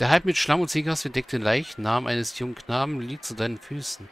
Der halb mit Schlamm und Seegras bedeckte Leichnam eines jungen Knaben liegt zu deinen Füßen.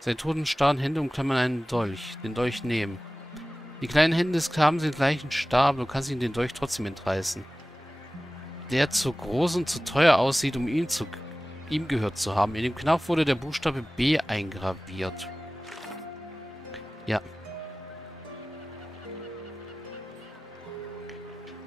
Seine toten, starren Hände umklammern einen Dolch. Den Dolch nehmen. Die kleinen Hände des Knaben sind gleich ein Stab, du kannst ihn den Dolch trotzdem entreißen. Der zu groß und zu teuer aussieht, um ihn zu ihm gehört zu haben. In dem Knopf wurde der Buchstabe B eingraviert. Ja.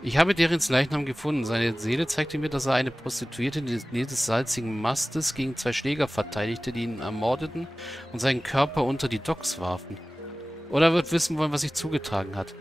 Ich habe Derins Leichnam gefunden. Seine Seele zeigte mir, dass er eine Prostituierte in der Nähe des salzigen Mastes gegen zwei Schläger verteidigte, die ihn ermordeten und seinen Körper unter die Docks warfen. Oder er wird wissen wollen, was sich zugetragen hat.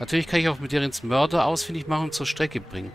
Natürlich kann ich auch mit Derins Mörder ausfindig machen und zur Strecke bringen.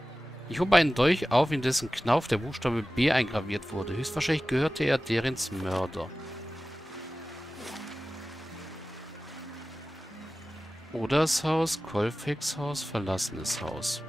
Ich hob einen Dolch auf, in dessen Knauf der Buchstabe B eingraviert wurde. Höchstwahrscheinlich gehörte er Derins Mörder. Oders Haus, Kolfex Haus, verlassenes Haus.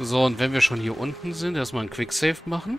So, und wenn wir schon hier unten sind, erstmal ein Quicksave machen.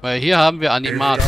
Weil hier haben wir Animate.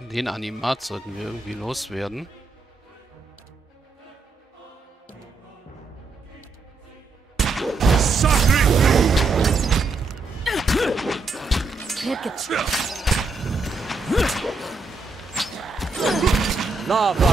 Den Animat sollten wir irgendwie loswerden. Lava.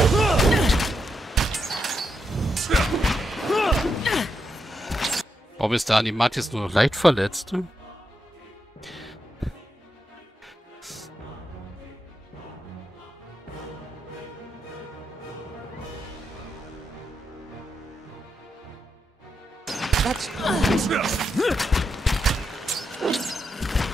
Warum ist der Animat jetzt nur leicht verletzt?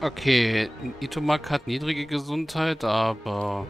Okay, Itomak hat niedrige Gesundheit, aber...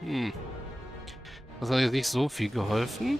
Hm. Das hat jetzt nicht so viel geholfen.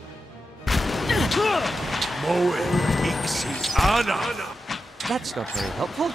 that's not very helpful.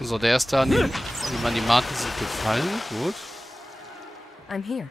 So, der erste Anim die Animaten sind gefallen. Gut. I'm here.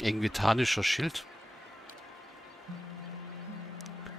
Engvitanischer Schild.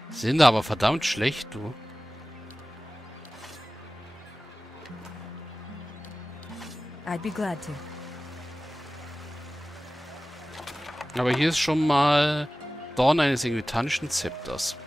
Sind aber verdammt schlecht, du. I'd be glad to. Aber hier ist schon mal Dorn eines engvitanischen Zepters.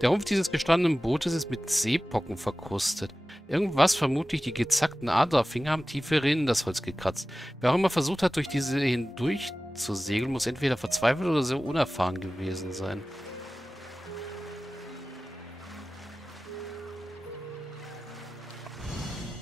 Der Rumpf dieses gestandenen Bootes ist mit Seepocken verkrustet. Irgendwas, vermutlich die gezackten Adlerfinger, haben tiefe Rinnen in das Holz gekratzt. Wer auch immer versucht hat, durch diese hindurch zu segeln, muss entweder verzweifelt oder sehr unerfahren gewesen sein.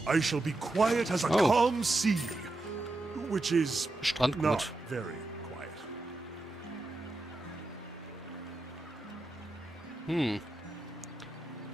I shall be quiet as a Oh. calm sea, which is Strandgut. not very Hm.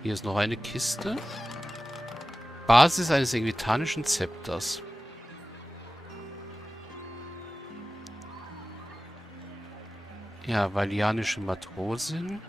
Hier ist noch eine Kiste. Basis eines engvitanischen Zepters. Ja, valianische Matrosin.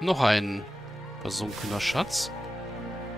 Noch ein versunkener Schatz.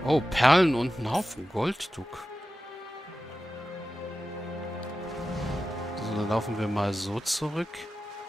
Oh, Perlen und ein Haufen Goldduck. Dann laufen wir mal so zurück.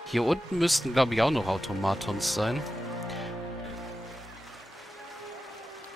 Hier unten müssten, glaube ich, auch noch Automatons sein.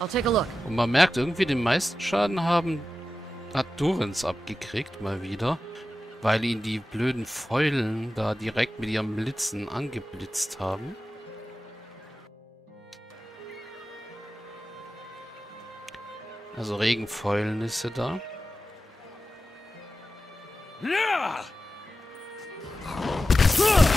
I'll take a look. Und man merkt irgendwie, den meisten Schaden haben hat Durens abgekriegt, mal wieder. Weil ihn die blöden Fäulen da direkt mit ihren Blitzen angeblitzt haben. Also Regenfäulen ist sie da.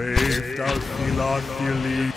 Brave Fili.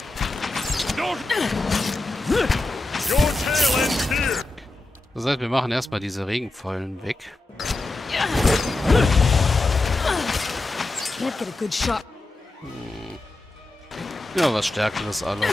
Your tail ends here. Das heißt, wir machen erstmal diese Regenfäulen weg. Can't get a good shot. Ja, was Stärkeres alle.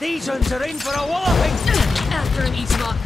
These uns are in for a walloping! After an Eastlock.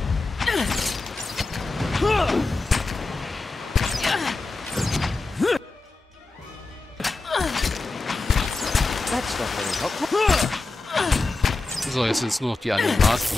So, jetzt sind es nur noch die Animaten.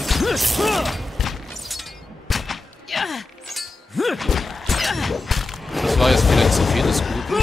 Das war jetzt vielleicht zu viel des Guten.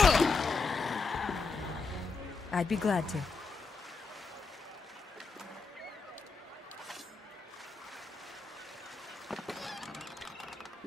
I'd be glad to.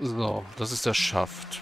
So, das ist der Schaft.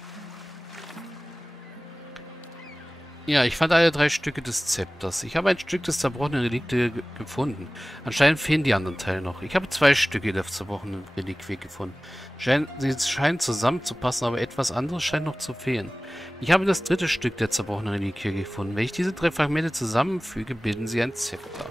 Ja, ich fand alle drei Stücke des Zepters. Ich habe ein Stück des zerbrochenen Relikte ge- gefunden. Anscheinend fehlen die anderen Teile noch. Ich habe zwei Stücke der zerbrochenen Reliquie gefunden. Schein, sie scheinen zusammenzupassen, aber etwas anderes scheint noch zu fehlen. Ich habe das dritte Stück der zerbrochenen Reliquie gefunden. Wenn ich diese drei Fragmente zusammenfüge, bilden sie ein Zepter.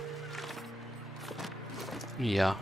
Ja.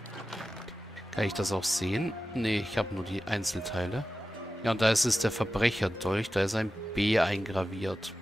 Kann ich das auch sehen? Nee, ich habe nur die Einzelteile. Ja, und da ist es der Verbrecherdolch. Da ist ein B eingraviert.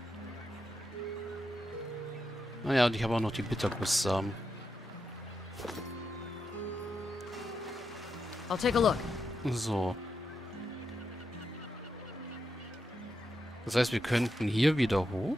Naja, und ich habe auch noch die Bittergusssamen. I'll take a look. So. Das heißt, wir könnten hier wieder hoch.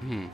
Hm.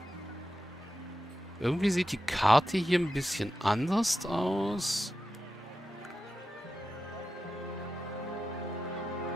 Irgendwie sieht die Karte hier ein bisschen anders aus.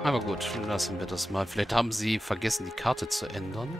Aber gut, lassen wir das mal. Vielleicht haben sie vergessen, die Karte zu ändern.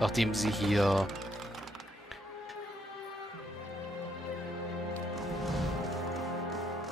Nachdem sie hier...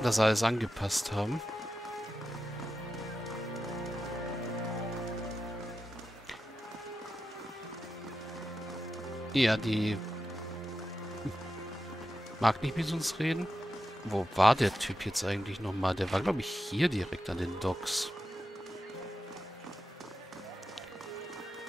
das alles angepasst haben. Ja, die... Mag nicht mit uns reden. Wo war der Typ jetzt eigentlich nochmal? Der war, glaube ich, hier direkt an den Docks.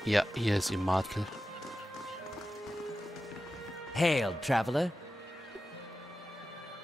Ja, hier ist Imatel. Hail, traveler.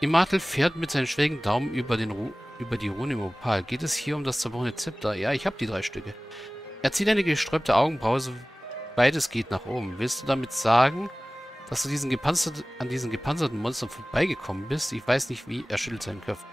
Imatel fährt mit seinen schrägen Daumen über, den Ru über die Rune im Opal. Geht es hier um das zerbrochene Zepter? Ja, ich habe die drei Stücke. Er zieht eine gesträubte Augenbraue, so beides geht nach oben. Willst du damit sagen, dass du diesen an diesen gepanzerten Monstern vorbeigekommen bist? Ich weiß nicht wie. Er schüttelt seinen Kopf.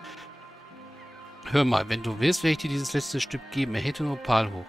Hör mal, wenn du willst, werde ich dir dieses letzte Stück geben. Er hält den Opal hoch.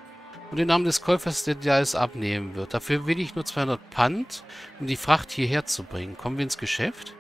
Und den Namen des Käufers, der dir alles abnehmen wird. Dafür will ich nur 200 Pfand, um die Fracht hierher zu bringen. Kommen wir ins Geschäft?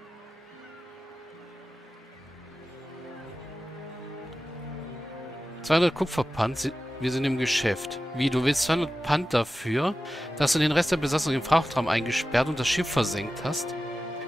...200 Kupferpfand, wir sind im Geschäft. Wie, du willst 200 Pfand dafür, dass du den Rest der Besatzung im Frachtraum eingesperrt und das Schiff versenkt hast?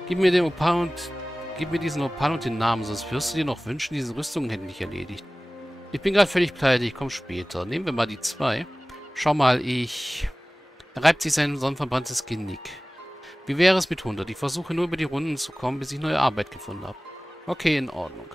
Gib mir den Opal und... Gib mir diesen Opal und den Namen, sonst wirst du dir noch wünschen, diese Rüstungen hätten dich erledigt. Ich bin gerade völlig pleite, ich komme später. Nehmen wir mal die zwei. Schau mal, ich... Er reibt sich sein sonnenverbranntes Genick. Wie wäre es mit 100? Ich versuche nur über die Runden zu kommen, bis ich neue Arbeit gefunden habe. Okay, in Ordnung.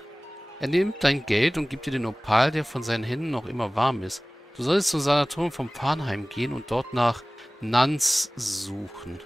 Er nimmt dein Geld und gibt dir den Opal, der von seinen Händen noch immer warm ist. Du solltest zum Sanatorium vom Farnheim gehen und dort nach Nans suchen.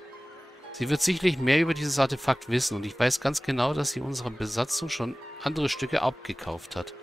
Sie wird sicherlich mehr über dieses Artefakt wissen und ich weiß ganz genau, dass sie unserer Besatzung schon andere Stücke abgekauft hat.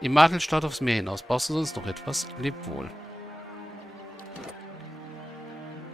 Imatel starrt aufs Meer hinaus. Brauchst du sonst noch etwas? Leb wohl.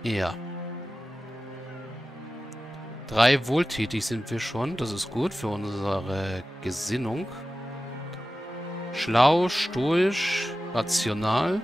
Ja. Drei wohltätig sind wir schon. Das ist gut für unsere Gesinnung. Schlau, stoisch, rational.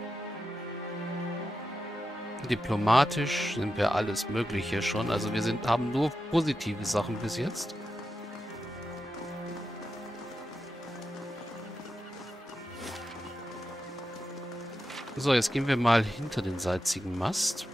Diplomatisch sind wir alles Mögliche schon. Also wir sind, haben nur positive Sachen bis jetzt. So, jetzt gehen wir mal hinter den salzigen Mast.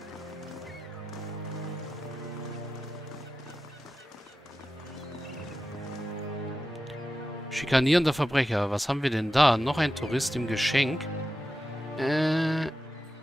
Schikanierender Verbrecher. Was haben wir denn da? Noch ein Tourist im Geschenk.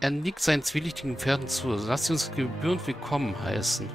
Er nickt seinen zwielichtigen Pferden zu. Lasst sie uns gebührend willkommen heißen.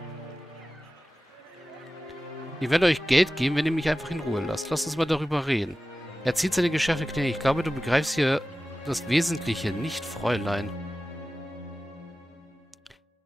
Ich werde euch Geld geben, wenn ihr mich einfach in Ruhe lasst. Lasst uns mal darüber reden. Er zieht seine Geschäfte knähe. Ich glaube, du begreifst hier das Wesentliche nicht, Fräulein.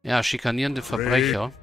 Ja, schikanierende Verbrecher.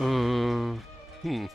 Äh, hm.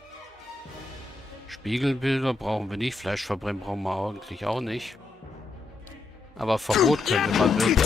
Spiegelbilder brauchen wir nicht. Fleischverbrennen brauchen wir eigentlich auch nicht. Aber Verbot könnte man wirken.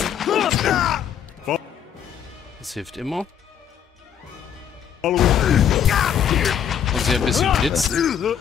Das hilft immer. Und sehr ein bisschen blitzen.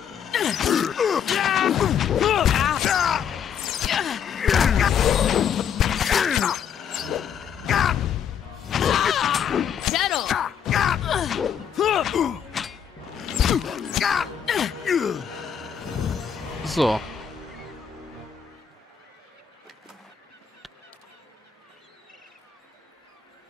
So.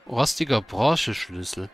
Rostiger Bronzeschlüssel.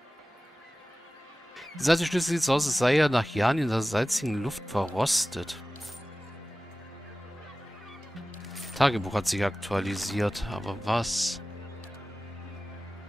Dieser alte Schlüssel sieht so aus, als sei er nach Jahren in der salzigen Luft verrostet. Tagebuch hat sich aktualisiert, aber was?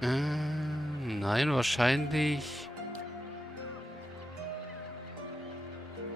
Äh, nein, wahrscheinlich...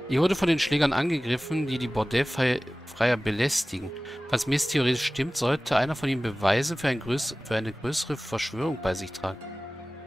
Ihr wurde von den Schlägern angegriffen, die die Bordellfreier belästigen. Falls Mist theoretisch stimmt, sollte einer von ihnen Beweise für, ein für eine größere Verschwörung bei sich tragen.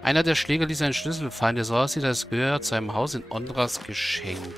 Einer der Schläger ließ einen Schlüssel fallen, der so aussieht, als gehört zu einem Haus in Ondras Geschenk.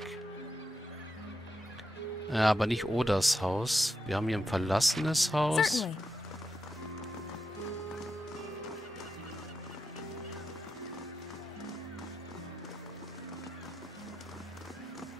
Ja, aber nicht Odas Haus. Wir haben hier ein verlassenes Haus. Certainly.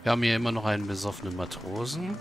Wir haben hier immer noch einen besoffenen Matrosen.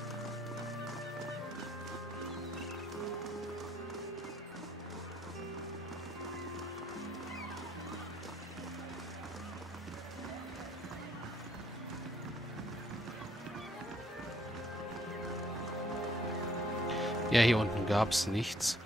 Ja, hier unten gab es nichts.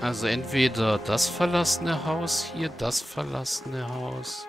Also entweder das verlassene Haus hier, das verlassene Haus.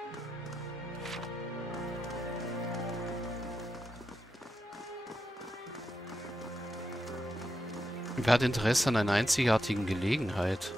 Wer hat Interesse an einer einzigartigen Gelegenheit?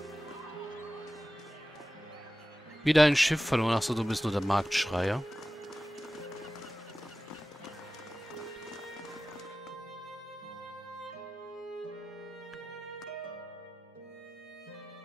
Wieder ein Schiff verloren. Achso, du bist nur der Marktschreier.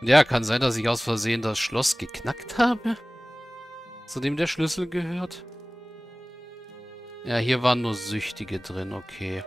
Ja, kann sein, dass ich aus Versehen das Schloss geknackt habe. Zu dem der Schlüssel gehört. Ja, hier waren nur Süchtige drin, okay.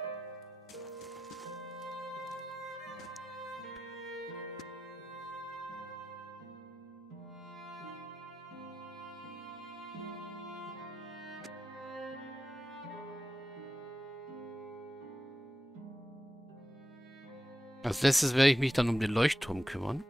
Letztes werde ich mich dann um den Leuchtturm kümmern.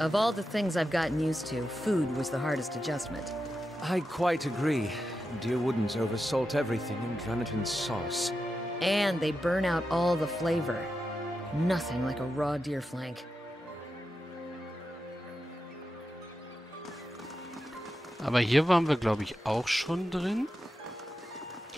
Of all the things I've gotten used to, food was the hardest adjustment. I quite agree. Dear Woodens oversalt everything and drown it in sauce. And they burn out all the flavor. Nothing like a raw deer flank. Aber hier waren wir, glaube ich, auch schon drin.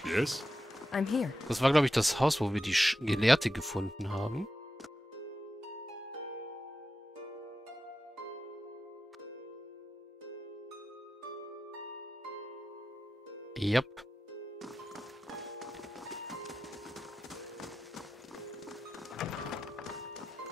Yes? I'm here. Das war, glaube ich, das Haus, wo wir die Sch Gelehrte gefunden haben. Yep.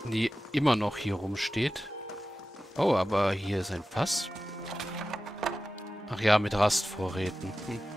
Die immer noch hier rumsteht. Oh, aber hier ist ein Fass. Ach ja, mit Rastvorräten. Hm.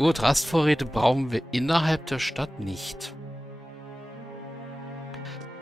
Gut, Rastvorräte brauchen wir innerhalb der Stadt nicht.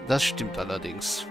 Das stimmt allerdings.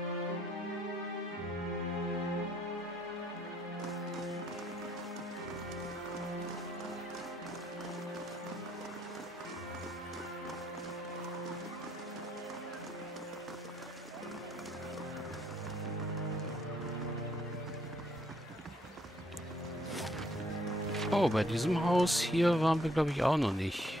Oh, bei diesem Haus hier waren wir, glaube ich, auch noch nicht.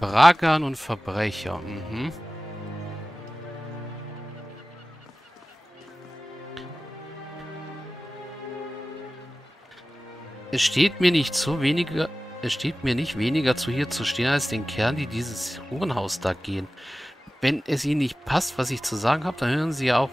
Bragan und Verbrecher. Mhm. Es steht mir nicht so weniger, es steht mir nicht weniger zu hier zu stehen, als den Kerlen, die dieses Hurenhaus da gehen. Wenn es ihnen nicht passt, was ich zu sagen habe, dann hören sie ja auch,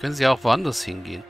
können sie ja auch woanders hingehen.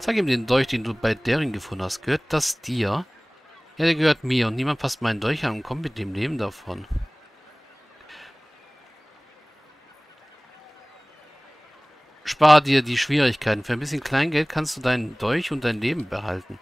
Zeig ihm den Dolch, den du bei Daring gefunden hast. Gehört das dir? Ja, der gehört mir und niemand passt meinen Dolch an und kommt mit dem Leben davon. Spar dir die Schwierigkeiten. Für ein bisschen Kleingeld kannst du deinen Dolch und dein Leben behalten.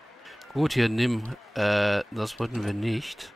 Gut, hier nimm. Äh, das wollten wir nicht.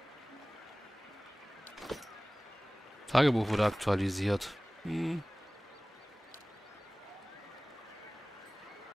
Tagebuch wurde aktualisiert. Hm.